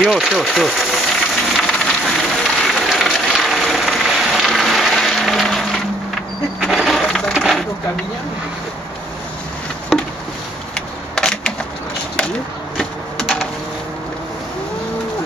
Już, już, już.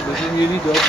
Będziemy mieli dobrze.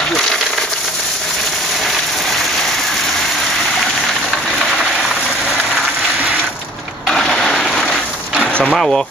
Za mało.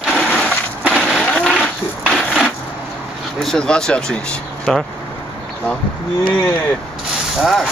Jeszcze dwa trzeba przynieść. Tak? No. Nie. Tak.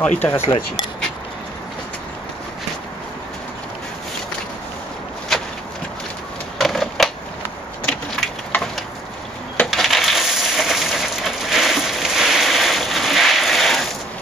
O i teraz leci.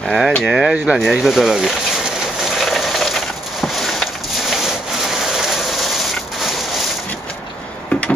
E, nieźle, nieźle to robi.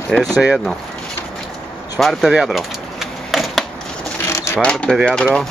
Jeszcze jedno. Czwarte wiadro. Czwarte wiadro.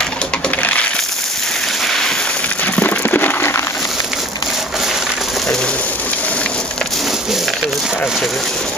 Nie, to wystarczy, wiesz.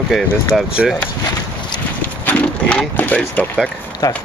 Okej, wystarczy. I tutaj stop, tak? Tak,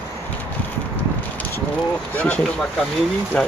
O, teraz to ma kamieni. no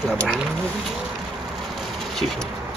Trabalho. Tchau. Tipo,